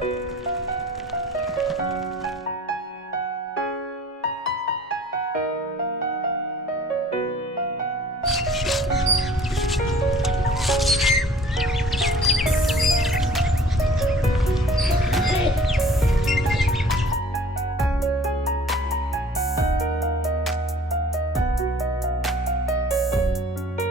Thank you.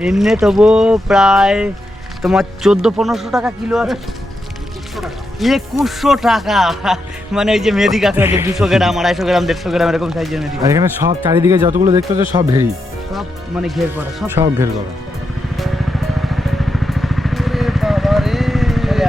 নিম্নে তবু প্রায় তোমার চোদ্দ পনেরোশো টাকা কিলো আছে। একুশশো টাকা। মানে এই যে মেদি কাঁকড়া যে দুশো গ্রাম আড়াইশো গ্রাম দেড়শো গ্রাম এরকম সাইজের মেদি আর এখানে সব চারিদিকে যতগুলো দেখতে হচ্ছে সব ভেরি সব মানে ঘের করা সব। সব ঘের করা।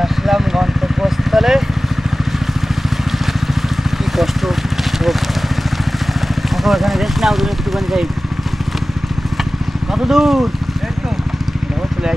আসলাম গন্তব্যস্থলে। কি কষ্ট এখন এখানে রেস্ট নাও তুমি একটুখানি যাই। কত দূর? চলে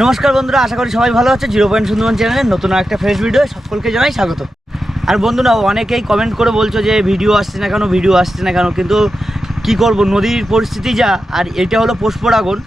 নমস্কার বন্ধুরা আশা করি সবাই ভালো আছে। জিরো পয়েন্ট সুন্দরবন চ্যানেলের নতুন একটা ফ্রেশ ভিডিও সকলকে জানাই স্বাগত। আর বন্ধুরা অনেকেই কমেন্ট করে বলছো যে ভিডিও আসছে না কেন ভিডিও আসছে না কেন কিন্তু কি করব? নদীর পরিস্থিতি যা আর এটা হলো পোষপরাগন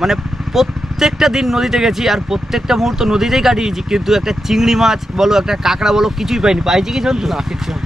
মানে প্রত্যেকটা দিন নদীতে গেছি আর প্রত্যেকটা মুহূর্ত নদীতেই কাটিয়েছি কিন্তু একটা চিংড়ি মাছ বলো একটা কাঁকড়া বলো কিছুই পাইনি। পাইছি কি জন্তু না কিচ্ছু না।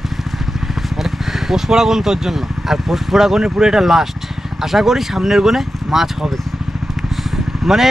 আরে পোষপরাগন তোর জন্য। আর পোষপরাগনের পুরো এটা লাস্ট আশা করি সামনের গুণে মাছ হবে। মানে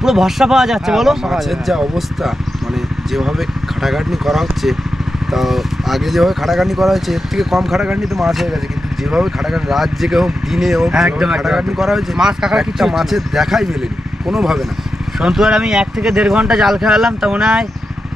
পুরো ভরসা পাওয়া যাচ্ছে হ্যাঁ, বলো? মাছের যা অবস্থা মানে যেভাবে খাটাখাটনি করা হচ্ছে তা আগে যেভাবে খাটাখাটনি করা হচ্ছে এর থেকে কম খাটাখাটনি তো মাছ হয়ে গেছে কিন্তু যেভাবে খাটাখাটনি রাত জেগে হোক দিনে হোক হ্যাঁ, একদম, খাটাখাটনি করা হয়েছে মাছ কিচ্ছু একটা মাছের দেখাই মেলেনি কোনোভাবে না। সন্তু আর আমি এক থেকে দেড় ঘণ্টা জাল খেলালাম তা মনে হয়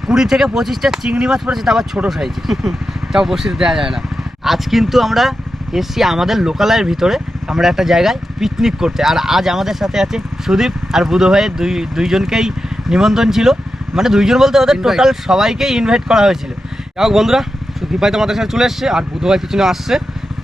কুড়ি থেকে পঁচিশটা চিংড়ি মাছ পড়েছে তা আবার ছোটো সাইজে। তাও বসিতে দেওয়া যায় না। আজ কিন্তু আমরা এসছি আমাদের লোকালয়ের ভিতরে আমরা একটা জায়গায় পিকনিক করতে। আর আজ আমাদের সাথে আছে সুদীপ আর বুধ ভাইয়ের দুই দুইজনকেই নিমন্ত্রণ ছিল। মানে দুইজন বলতে ওদের টোটাল সবাইকেই ইনভাইট করা হয়েছিল। যাই হোক বন্ধুরা সুদীপ ভাই তো আমাদের সাথে চলে এসছে আর বুধ ভাই পিছনে আসছে।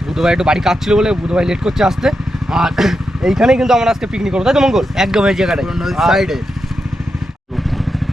বুধ ভাই একটু বাড়ি কাজ ছিল বলে বুধ ভাই লেট করছে আসতে। আর এইখানেই কিন্তু আমরা আজকে পিকনিক করব তাই তো মঙ্গল? একদম এই জায়গাটায় সাইডে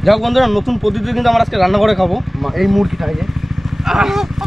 যাই হোক বন্ধুরা নতুন পদ্ধতি কিন্তু আমরা আজকে রান্না করে খাব। এই মুরগিটা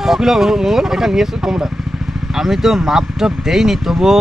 ককিলো মঙ্গল? এটা নিয়ে এসছো তোমরা। আমি তো মাপ টপ দেইনি তবুও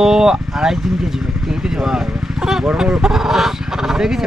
আড়াই তিন কেজি হবে। তিন কেজি। বড় বড় দেখেছ?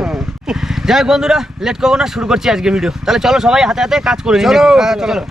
যাই বন্ধুরা লেট করব না শুরু করছি আজকে ভিডিও তাহলে চলো সবাই হাতে হাতে কাজ করে চলো, চলো।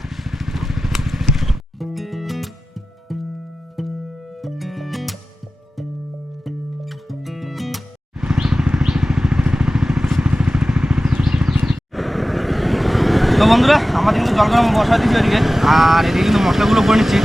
তো বন্ধুরা আমাদের কিন্তু জল গরম বসা দিচ্ছি ওদিকে। আর এদিকে কিন্তু মশলাগুলো করে নিচ্ছি।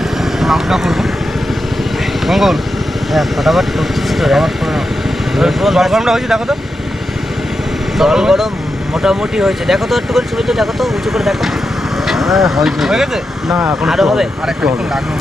মাংসটা করব। মঙ্গল? হ্যাঁ ফটাফট করছিস তো ফটাফট জল গরমটা হয়েছে দেখো তো। জল গরম। মোটামুটি হয়েছে। দেখো তো একটু করে শুনে তো দেখো তো উঁচু করে দেখো। হ্যাঁ হয়ে গেছে? না এখন আরও হবে? আর একটু লাগবে।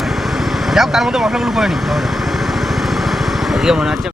যাও তার মধ্যে মশলাগুলো করে নিই এদিকে মনে হচ্ছে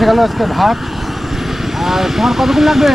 বসে গেল আজকে ভাত। আর তোমার কতক্ষণ লাগবে?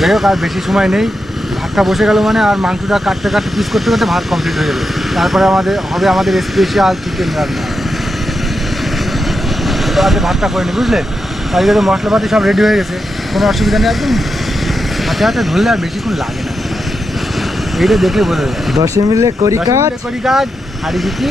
যাই হোক আর বেশি সময় নেই। ভাতটা বসে গেল মানে আর মাংসটা কাটতে কাটতে পিস করতে করতে ভাত কমপ্লিট হয়ে যাবে তারপরে আমাদের হবে আমাদের স্পেশাল চিকেন রান্না। তো আজকে ভাতটা করে নি বুঝলে? আজকে তো মশলাপাতি সব রেডি হয়ে গেছে। কোনো অসুবিধা নেই একদম। হাতে হাতে ধরলে আর বেশিক্ষণ লাগে না। এইটা দেখলে বোঝা যায়। দশে মিলে করি মিনিটে করি কাজ হাড়ি বিক্রি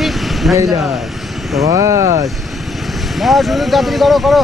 বাস না শুধু তাড়াতাড়ি করো করো।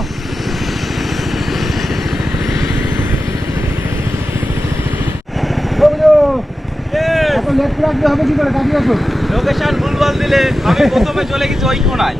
লোকেশন ভুলভাল দিলে আমি প্রথমে চলে গেছি ওই কোনায়।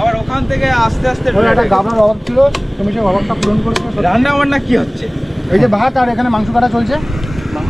আবার ওখান থেকে আস্তে আস্তে একটা গাবলার অভাব ছিল তুমি সেই অভাবটা পূরণ করেছ। রান্না বান্না কি হচ্ছে? এই যে ভাত আর এখানে মাংস কাটা চলছে।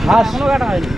হাঁস কোনো কাটা হয়নি।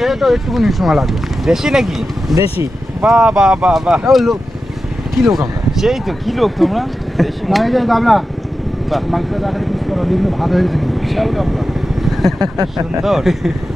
হয়ে একটুখানি সময় লাগবে। বেশি নাকি? দেশি। বাহ বাহ বাহ বাহ। লোক কি লোক আমরা সেই তো কি লোক তোমরা বেশি না। এই যে গাবলা মাংসটা তাড়াতাড়ি পিস করো দেখলে ভাত হয়ে গেছে বিশাল গামলা। সুন্দর।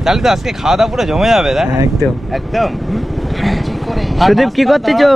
তাহলে তো আজকে খাওয়া দাওয়া পুরো জমে যাবে একদম। একদম? সুদীপ কি করতেছো?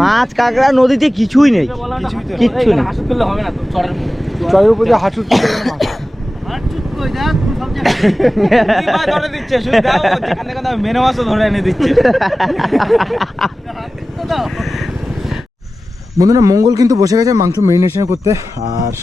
মাছ কাঁকড়া নদীতে কিছুই নেই। কিচ্ছু নেই। চরের উপর মেনে মাছও ধরে এনে দিচ্ছে। বন্ধুরা মঙ্গল কিন্তু বসে গেছে মাংস মেরিনেশন করতে। আর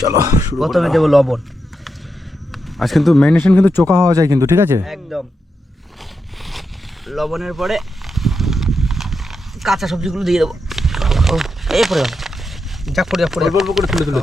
চলো শুরু প্রথমে দেবো লবণ। আজ কিন্তু মেরিনেশন কিন্তু চোখা হওয়া যায় কিন্তু ঠিক আছে? একদম। লবণের পরে কাঁচা সবজিগুলো দিয়ে দেবো। ও, এই পরে। যাক পড়ে যাক পড়ে অল্প করে তুলে তুলে।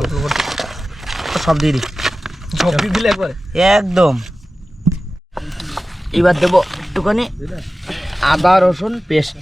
সব দিয়ে দিই। সব দিয়ে দিলে একবারে? একদম। এবার দেবো একটুখানি আদা রসুন পেস্ট।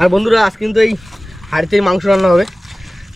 আর বন্ধুরা আজ কিন্তু এই হাড়িতে মাংস রান্না হবে।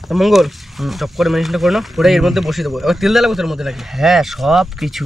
তো মঙ্গল চপ করে মেরিনেশনটা করে নাও। করে এর মধ্যে বসিয়ে দেবো। এবার তেল দেওয়া লাগবে তোর মধ্যে নাকি? হ্যাঁ সব কিছু।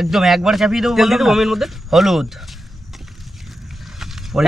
একদম একবার চাপিয়ে দেবো তেল দিয়ে দেবো এর মধ্যে? হলুদ।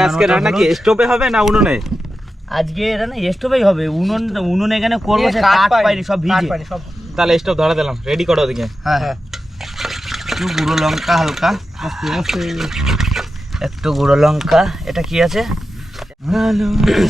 আজকে রান্না কি স্টোভে হবে না উনুনে? আজকে রান্না স্টোভেই হবে। উনুন উনুন এখানে করব সে কাঠ পাইনি সব ভিজে। সব। তাহলে স্টোভ ধরা দিলাম রেডি করো ওদিকে। হ্যাঁ। হ্যাঁ। একটু গুঁড়ো লঙ্কা হালকা। একটু গুঁড়ো লঙ্কা এটা কি আছে?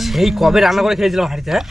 সেই কবে রান্না করে খেয়েছিলাম হাড়িতে হ্যাঁ?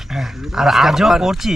আর আজও করছি।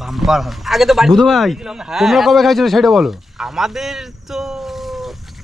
বাম্পার হবে। আগে তো বুধু ভাই হ্যাঁ। তোমরা কবে খাইছিলে সেটা বলো। আমাদের তো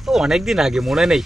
তো অনেকদিন আগে মনে নেই।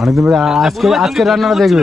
অনেকদিন পরে আজকে আজকে রান্নাটা দেখবে।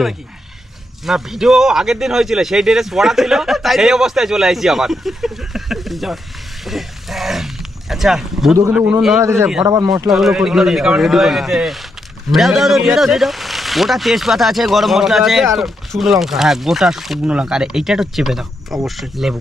না ভিডিও আগের দিন হয়েছিল সেই ড্রেস পড়া ছিল সেই অবস্থায় চলে আসছি আবার। আচ্ছা বুধু কিন্তু উনুন ধরা দিয়েছে ফটাফট মশলাগুলো রেডি করে। দাও দাও দাও, দাও দাও ওটা তেজপাতা আছে গরম মশলা আছে শুকনো লঙ্কা। হ্যাঁ গোটা শুকনো লঙ্কা। আর এইটা একটু চেপে দাও। অবশ্যই। লেবু।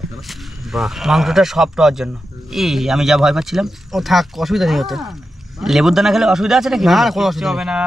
মাংসটা সফট হওয়ার জন্য। এই আমি যা ভয় পাচ্ছিলাম। ও থাক অসুবিধা নেই ওতে। লেবুর দানা খেলে অসুবিধা আছে নাকি? না কোনো অসুবিধা হবে না।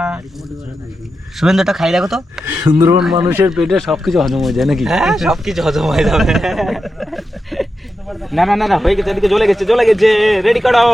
শুভেন্দুটা খাই রাখো তো। সুন্দরবন মানুষের পেটে সবকিছু হজম হয়ে যায় নাকি? হ্যাঁ সবকিছু হজম হয়ে যাবে। না না না না হয়ে গেছে এদিকে জ্বলে গেছে জ্বলে গেছে। রেডি করো।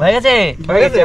হয়ে গেছে? হয়ে গেছে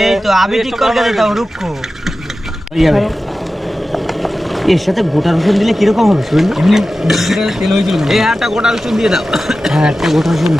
এই তো আমি ঠিক করে গেছে তাও রুক্ষ। হয়ে যাবে। এর সাথে গোটা রসুন দিলে কীরকম হবে শুভেন্দু এমনি তেল হয়েছিল এই একটা গোটা রসুন দিয়ে দাও। হ্যাঁ একটা গোটা রসুন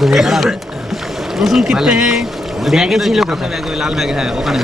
ব্যাগে ছিল কোথায়? লাল ব্যাগে হ্যাঁ ওখানে।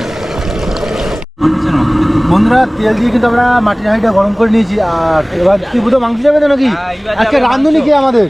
বন্ধুরা তেল দিয়ে কিন্তু আমরা মাটির হাঁড়িটা গরম করে নিয়েছি আর এবার কি বুধ মাংস যাবে তো নাকি? হ্যাঁ, আজকে মাংস। কে আমাদের?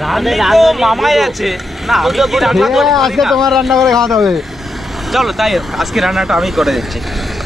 মামাই আছে। না আমি কি রান্না করি, হ্যাঁ, আজকে তোমার রান্না করে খাওয়াতে হবে। চলো তাই আজকে রান্নাটা আমি করে দিচ্ছি।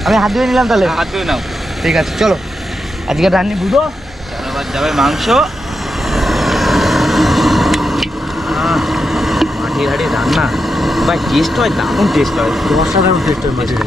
আমি হাত ধুয়ে নিলাম তাহলে? হাত ধুয়ে নাও। ঠিক আছে চলো। আজকে রান্নি বুঝো যাবে মাংস। আহ, মাটির হাড়ি রান্না। ভাই টেস্ট হয় দারুণ টেস্ট হয়। অসাধারণ টেস্ট হয় মাটির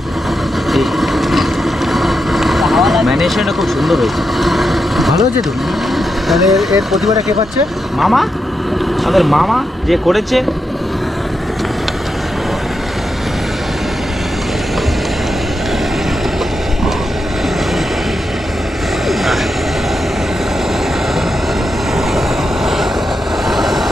ম্যানেজমেন্টটা খুব সুন্দর হয়েছে। ভালো হয়েছে তো? তাহলে এর প্রতিবারে কে পাচ্ছে? মামা? আমাদের মামা যে করেছে।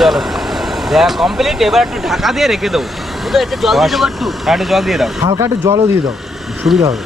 চলো দেখা কমপ্লিট এবার একটু ঢাকা দিয়ে রেখে দেবো। আর একটু জল দিয়ে দাও। হালকা একটু জলও দিয়ে দাও সুবিধা হবে।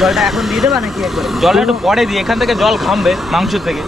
জলটা এখন দিয়ে দেবা নাকি একবারে? জল একটু পরে দিই এখান থেকে জল খামবে মাংস থেকে।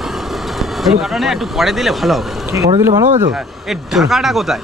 সেই কারণে একটু পরে দিলে ভালো হবে। পরে দিলে ভালো হবে তো? হ্যাঁ এই ঢাকাটা কোথায়?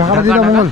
ঢাকাটা ঢাকা, মঙ্গল।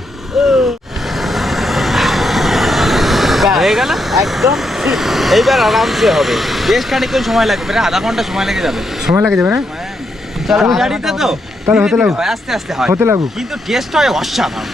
হয়ে গেল? একদম এইবার আরামসে হবে। বেশ খানিকক্ষণ সময় লাগবে প্রায় আধা ঘণ্টা সময় লেগে যাবে। সময় লাগে যাবে না? তো। তাহলে হতে লাগুক। আস্তে আস্তে হয়। হতে লাগুক কিন্তু টেস্ট হয় অসাধারণ।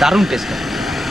দারুণ টেস্ট হয়।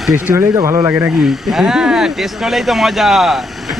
টেস্টি হলেই তো ভালো লাগে নাকি? হ্যাঁ টেস্ট হলেই তো মজা।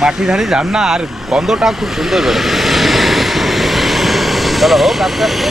মাটি ধারে রান্না আর গন্ধটাও খুব সুন্দর বেরোয় চলো, হোক, আস্তে আস্তে।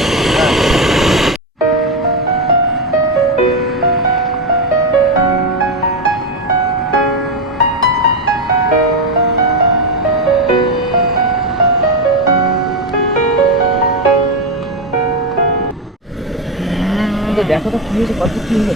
দেখো তো কি হয়েছে কত কি হলো?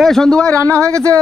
এ সন্ধু ভাই রান্না হয়ে গেছে।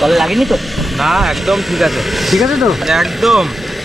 জল লাগেনি তো? না একদম ঠিক আছে। ঠিক আছে তো? একদম।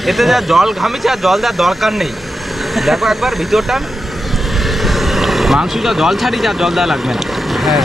এতে যা জল ঘামিছে আর জল দেওয়ার দরকার নেই। দেখো একবার ভিতরটা। মাংস যা জল ছাড়ি যা জল দেওয়া লাগবে না। হ্যাঁ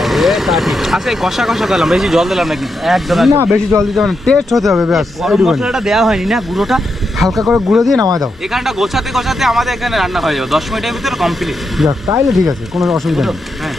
কষা কষা করলাম বেশি জল দিলাম নাকি? একদম না বেশি জল দিতে হবে না টেস্ট হতে হবে ব্যাস। মশলাটা দেওয়া হয়নি না গুঁড়োটা? হালকা করে গুঁড়ো দিয়ে নামায় দাও। এখানটা গোছাতে গোছাতে আমাদের এখানে রান্না হয়ে যাবে। দশ মিনিটের ভিতরে কমপ্লিট যাক তাইলে ঠিক আছে কোনো অসুবিধা নেই।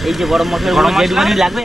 এই যে গরম মশলা গরম মশলা? লাগবে।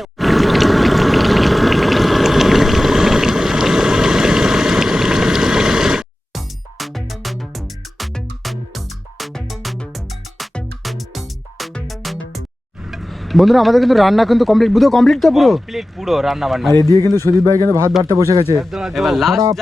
বন্ধুরা আমাদের কিন্তু রান্না কিন্তু কমপ্লিট বুধ কমপ্লিট তো পুরো? কমপ্লিট পুরো রান্না বান্না আর এদিকে কিন্তু সুদীপ ভাই কিন্তু ভাত বাড়তে বসে গেছে। এবার লাস্ট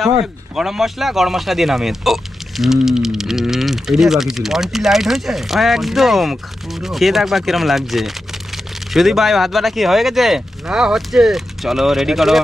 গরম মশলা গরম মশলা দিয়ে নামিয়ে তো হুম। এটাই বাকি ছিল। কন্টি লাইট হয়েছে? একদম। খেয়ে দেখবা কিরম লাগছে। সুদীপ ভাই ভাত বাটা কি হয়ে গেছে? না হচ্ছে। চলো রেডি করো।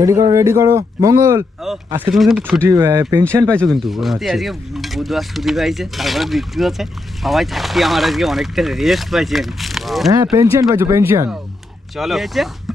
রেডি করো রেডি করো। মঙ্গল আজকে তুমি কিন্তু ছুটি পেনশন পাইছো কিন্তু। আজকে বুধবার ছুটি পাইছে তারপরে বিক্রি হচ্ছে। সবাই থাকতে আমার আজকে অনেকটা রেস্ট পাইছি হ্যাঁ পেনশন পাইছো পেনশন চলো।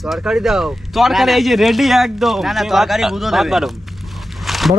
তরকারি দাও। তরকারি এই যে রেডি একদম। না, না, তরকারি বুধো দেবে। বড়।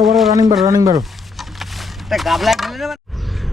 বড় রানিং বারো রানিং বারো একটা গাবলায়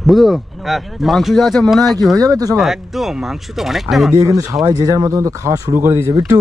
বুধু হ্যাঁ। মাংস যা আছে মনে হয় কি হয়ে যাবে তো সবার? একদম মাংস তো অনেকটা আর এদিকে কিন্তু সবাই যে যার মতো মতো খাওয়া শুরু করে দিয়েছে বিট্টু।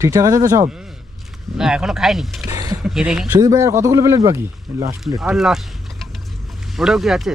ঠিকঠাক আছে তো সব? না এখনও খাইনি। সুদীপ ভাই আর কতগুলো প্লেট বাকি? লাস্ট প্লেট আর লাস্ট ওটাও কি আছে?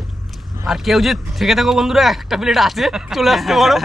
আর কেউ যে থেকে থাকো বন্ধুরা একটা প্লেট আছে। চলে আসতে পারো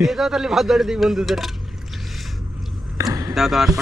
দিয়ে দাও তাহলে ভাত বাড়ি দিই বন্ধুদের। আছে?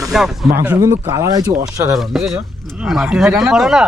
মাংস কিন্তু কালার আছে অসাধারণ দেখেছ? মাটি থাকতে পারো না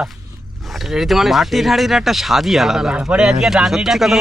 মানে মাটির হাড়ির একটা স্বাদই আলাদা। তারপরে আজকে রান্নিটা সত্যি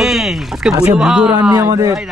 আজকে আজকে রান্নি আমাদের। ভাই,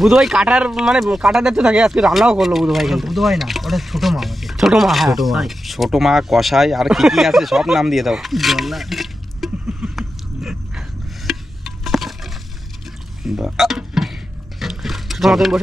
বুধ ভাই কাটার মানে কাটার দায়িত্ব থাকে আজকে রান্নাও করল বুধ ভাই কিন্তু। বুধ ভাই না ওটা ছোট মা ছোট মা হ্যাঁ। ছোট মা। ছোট মা কষাই আর কি কি আছে সব নাম দিয়ে দাও।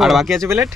আর বাকি আছে প্লেট?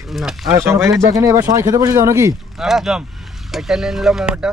আর সবাই এবার সবাই খেতে বসে যাও নাকি? একদম। একটা নিয়ে নিলাম আমারটা।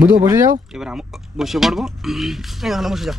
বুধো বসে যাও। এবার আমি বসে পড়ব। এখানে বসে যাও।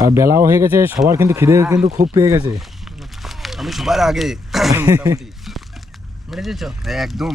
আর বেলাও হয়ে গেছে সবার কিন্তু খিদে কিন্তু খুব পেয়ে গেছে। আমি সবার আগে। মোটামুটি। মেরে একদম।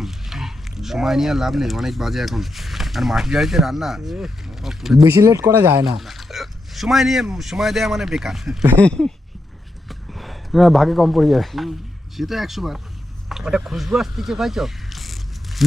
সময় নিয়ে আর লাভ নেই অনেক বাজে এখন। আর মাটির বাড়িতে রান্না? বেশি লেট করা যায় না। সময় নিয়ে সময় দেওয়া মানে বেকার। ভাগে কম পড়ে যাবে সে তো একশো বার। ওটা খুশবু আসতেছে পাইছো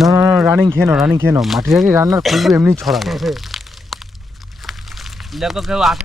না না না রানিং খেয়ে নাও রানিং খেয়ে নাও। মাটির আগে রান্নার খুশবু এমনি ছড়ায় দেখো কেউ আসে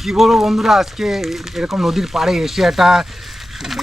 কি বলব বন্ধুরা আজকে এরকম নদীর পাড়ে এসে একটা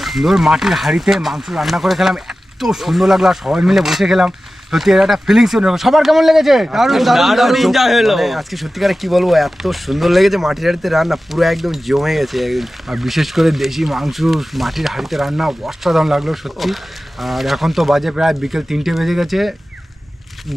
সুন্দর মাটির হাঁড়িতে মাংস রান্না করে খেলাম। এত সুন্দর লাগল আর সবাই মিলে বসে খেলাম। সত্যি এর একটা ফিলিংস সবার কেমন লেগেছে? দারুণ enjoy হলো। মানে আজকে সত্যিকারে কি বলব এত সুন্দর লেগেছে মাটির বাড়িতে রান্না পুরো একদম জমে গেছে আর বিশেষ করে দেশি মাংস মাটির হাঁড়িতে রান্না অসাধারণ লাগল সত্যি। আর এখন তো বাজে প্রায় বিকেল তিনটে বেজে গেছে।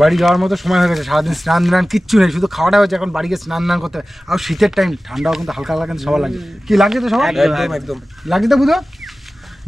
বাড়ি যাওয়ার মতো সময় হয়ে গেছে সারাদিন স্নান ধান কিচ্ছু নেই শুধু খাওয়াটা হচ্ছে এখন বাড়ি গিয়ে স্নান ধান করতে আর শীতের টাইম ঠান্ডাও কিন্তু হালকা হালকা কিন্তু সবার লাগে কি লাগছে তো সবার? একদম একদম। লাগছে তো বুঝো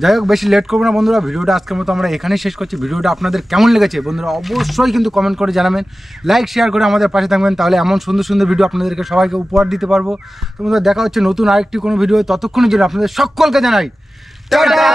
যাই হোক, বেশি লেট করব না বন্ধুরা। ভিডিওটা আজকের মতো আমরা এখানেই শেষ করছি। ভিডিওটা আপনাদের কেমন লেগেছে বন্ধুরা, অবশ্যই কিন্তু কমেন্ট করে জানাবেন। লাইক শেয়ার করে আমাদের পাশে থাকবেন। তাহলে এমন সুন্দর সুন্দর ভিডিও আপনাদেরকে সবাইকে উপহার দিতে পারব। তো বন্ধুরা, দেখা হচ্ছে নতুন আরেকটি কোনো ভিডিও ততক্ষণের জন্য আপনাদের সকলকে জানাই, টাটা!